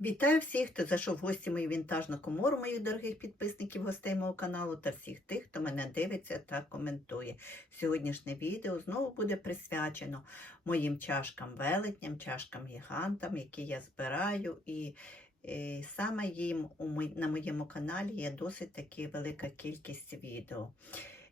Вітаю всіх, хто зайшов в гості мою вінтажну комору, моїх дорогих підписників, гостей мого каналу та всіх тих, хто мене дивиться та коментує. Сьогоднішнє відео знову буде присвячено моїм чашкам велетням, чашкам гігантам, які я збираю. І, і саме їм у на моєму каналі є досить таки велика кількість відео.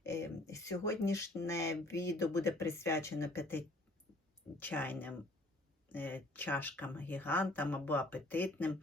Е, Сьогоднішнє відео буде присвячено п'яти чайним е, чашкам гігантам або апетитним.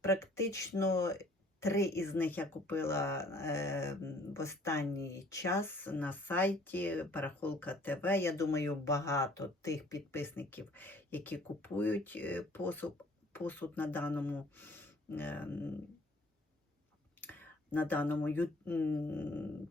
Практично три із них я купила е, в останній час на сайті Парахолка ТВ. Я думаю, багато тих підписників, які купують е, посуд, посуд на даному. е, на даному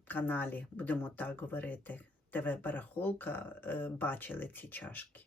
каналі, будемо так говорити, ТВ Барахолка, е, бачили ці чашки.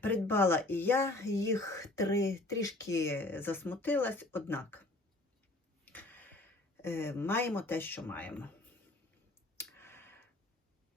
Придбала і я їх три, трішки засмутилась, однак е, маємо те, що маємо.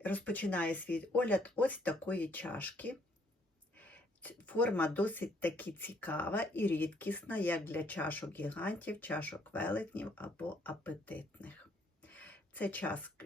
Розпочинає свій огляд ось такої чашки. Форма досить таки цікава і рідкісна, як для чашок гігантів, чашок велетнів або апетитних. Це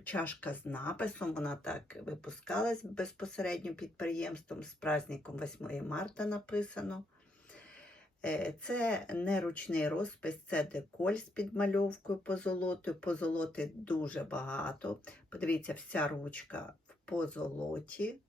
чашка з написом, вона так випускалась безпосередньо підприємством з праздником 8 марта написано. Е, Це не ручний розпис, це деколь з підмальовкою позолотою. Позолоти дуже багато. Подивіться, вся ручка в позолоті.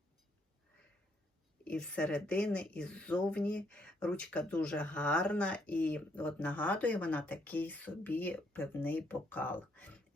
І зсередини, і ззовні. Ручка дуже гарна, і от нагадує вона такий собі певний бокал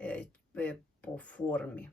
е, по формі.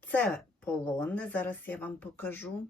Це полонне, зараз я вам покажу.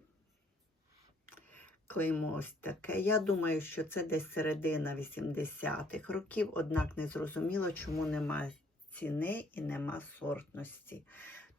Клеймо ось таке. Я думаю, що це десь середина 80-х років, однак не зрозуміло, чому нема ціни і нема сортності.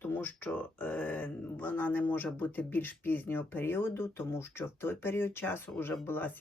Тому що е, вона не може бути більш пізнього періоду, тому що в той період часу вже була,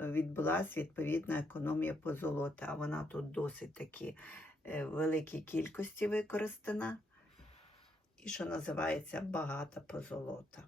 відбулася відповідна економія позолоти, а вона тут досить таки е, великій кількості використана. І що називається багата позолота.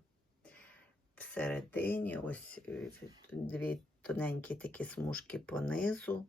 Всередині ось е, дві тоненькі такі смужки понизу.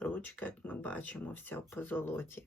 Ручка, як ми бачимо, вся в позолоті.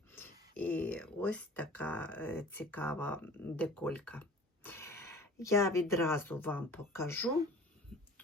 І ось така е, цікава деколька. Я відразу вам покажу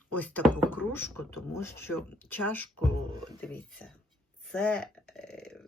ось таку кружку, тому що чашку, дивіться, це е,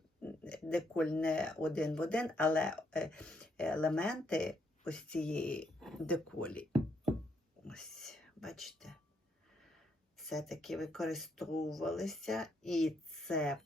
деколь не один в один, але е, елементи ось цієї деколі. Ось, бачите, все-таки використовувалися. І це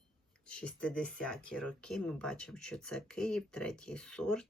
60-ті роки. Ми бачимо, що це Київ, третій сорт.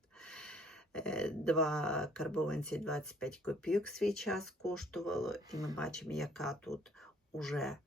Е, Два карбованці 25 копійок свій час коштувало. І ми бачимо, яка тут уже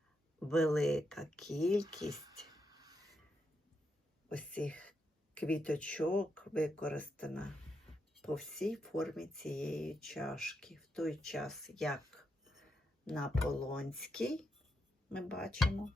велика кількість ось цих квіточок використана по всій формі цієї чашки. В той час, як на Полонській, ми бачимо,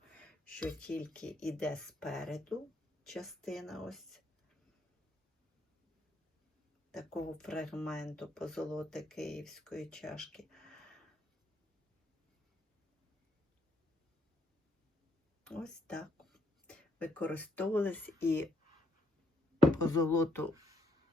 що тільки іде спереду частина ось такого фрагменту позолоти київської чашки. Ось так. Використовувались і позолоту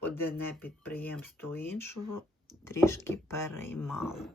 одне підприємство іншого трішки переймало.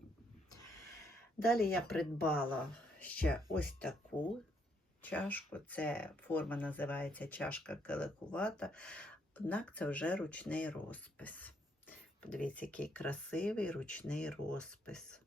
Далі я придбала ще ось таку чашку. Це форма називається чашка келихувата, однак це вже ручний розпис. Подивіться, який красивий ручний розпис.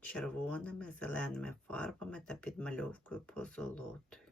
Червоними, зеленими фарбами та підмальовкою позолотою.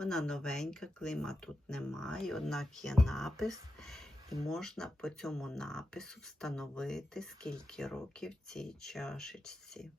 Вона новенька, клейма тут немає, однак є напис, і можна по цьому напису встановити, скільки років цій чашечці.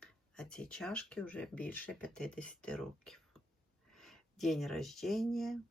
А цій чашки вже більше 50 років. День рождения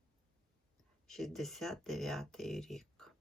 69 рік.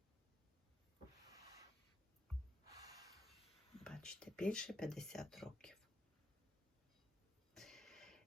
Бачите, більше 50 років.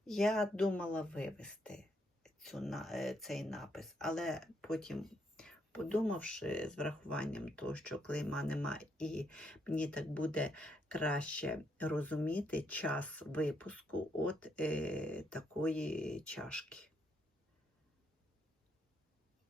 Я думала вивести цю, е, цей напис, але потім подумавши з врахуванням того, що клейма нема, і мені так буде краще розуміти час випуску от е, такої чашки.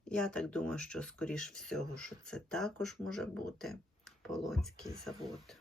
Я так думаю, що, скоріш всього, що це також може бути Полонський завод,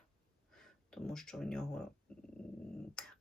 тому що в нього,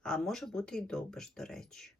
а може бути і Довбиш, до речі.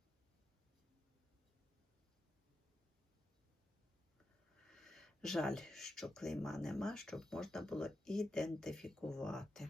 Жаль, що клейма нема, щоб можна було ідентифікувати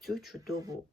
цю чудову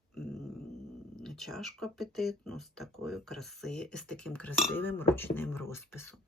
чашку апетитну з, такою краси, з таким красивим ручним розписом.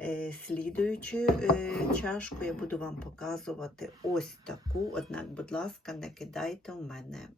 Е, Слідуючою е, чашку я буду вам показувати ось таку, однак, будь ласка, не кидайте у мене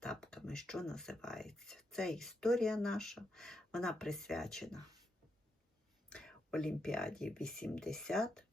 тапками, що називається. Це історія наша, вона присвячена Олімпіаді 80.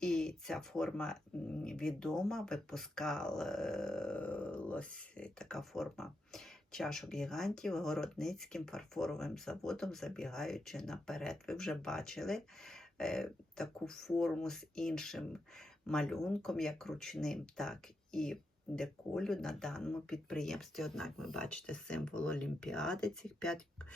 І ця форма відома, випускалась така форма чашок гігантів городницьким фарфоровим заводом, забігаючи наперед. Ви вже бачили е, таку форму з іншим малюнком, як ручним, так і деколю на даному підприємстві. Однак ви бачите символ Олімпіади, цих 5,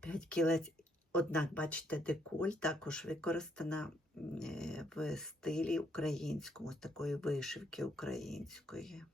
5 кілець. Однак, бачите, деколь також використана е, в стилі українському, з такої вишивки української.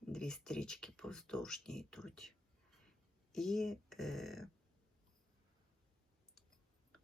Дві стрічки повздовжні йдуть. І е,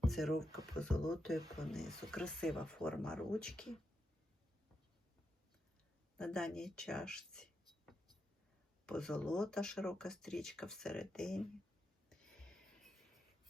цировка позолотою понизу. Красива форма ручки на даній чашці. Позолота, широка стрічка всередині.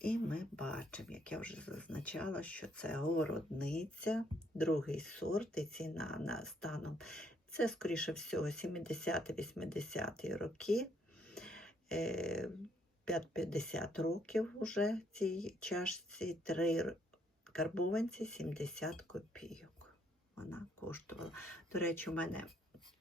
І ми бачимо, як я вже зазначала, що це городниця, другий сорт, і ціна на станом. Це, скоріше всього, 70-80-ті роки. Е, 5-50 років вже цій чашці, три карбованці 70 копійок. Вона коштувала. До речі, у мене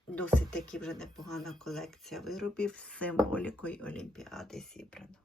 досить таки вже непогана колекція виробів з символікою Олімпіади зібрана.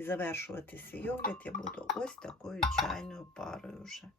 І завершувати свій огляд я буду ось такою чайною парою вже.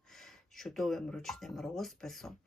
Чудовим ручним розписом,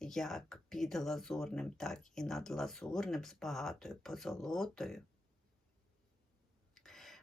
як під лазурним, так і над лазурним, з багатою позолотою.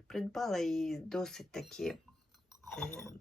Придбала її досить таки е,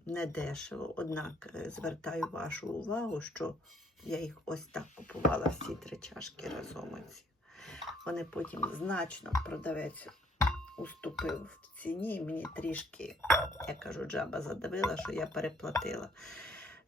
недешево, однак е, звертаю вашу увагу, що я їх ось так купувала всі три чашки разом. Вони потім значно продавець уступив в ціні, і мені трішки, я кажу, джаба задавила, що я переплатила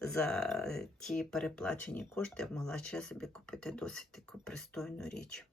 за ті переплачені кошти, я могла ще собі купити досить таку пристойну річ.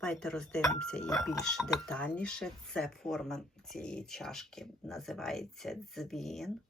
Давайте роздивимося її більш детальніше. Це форма цієї чашки називається дзвін.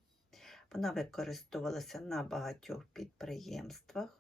Вона використовувалася на багатьох підприємствах.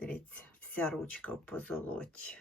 Дивіться, вся ручка в позолоті.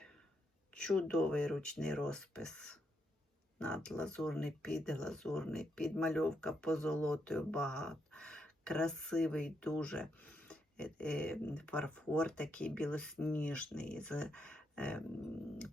Чудовий ручний розпис. Надлазурний, підглазурний, підмальовка позолотою багато. Красивий дуже е, е, фарфор такий білосніжний, з е,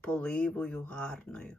поливою гарною.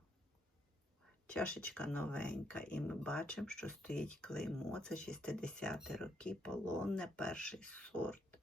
Чашечка новенька, і ми бачимо, що стоїть клеймо. Це 60-ті роки, полонне, перший сорт,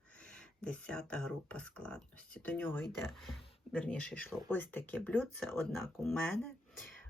10 група складності. До нього йде, верніше йшло ось таке блюдце, однак у мене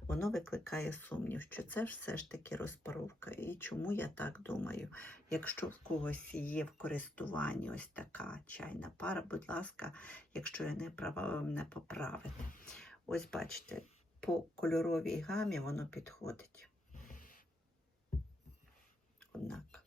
воно викликає сумнів, що це все ж таки розпаровка. І чому я так думаю? Якщо в когось є в користуванні ось така чайна пара, будь ласка, якщо я не права, ви мене поправите. Ось бачите, по кольоровій гамі воно підходить. Однак,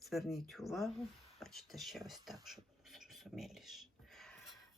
зверніть увагу, бачите, ще ось так, щоб зрозуміліше.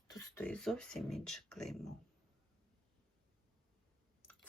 Тут стоїть зовсім інше клеймо.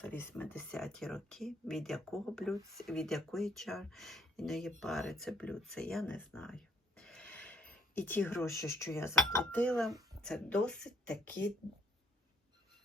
Це 80-ті роки, від якого блюдця, від якої чайної пари це блюдце, я не знаю. І ті гроші, що я заплатила, це досить таки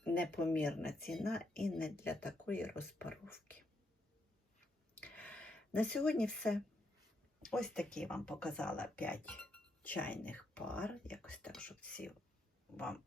непомірна ціна і не для такої розпаровки. На сьогодні все. Ось такі вам показала 5 чайних пар. Якось так, щоб всі вам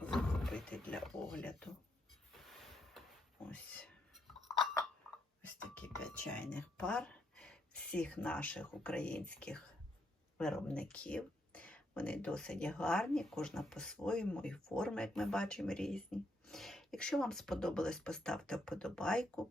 захопити для огляду. Ось такі чайних пар всіх наших українських виробників. Вони досить гарні, кожна по-своєму, і форми, як ми бачимо, різні. Якщо вам сподобалось, поставте вподобайку.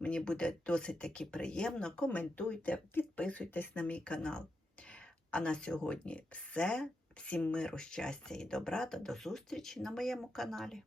Мені буде досить таки приємно. Коментуйте, підписуйтесь на мій канал. А на сьогодні все. Всім миру, щастя і добра та до зустрічі на моєму каналі.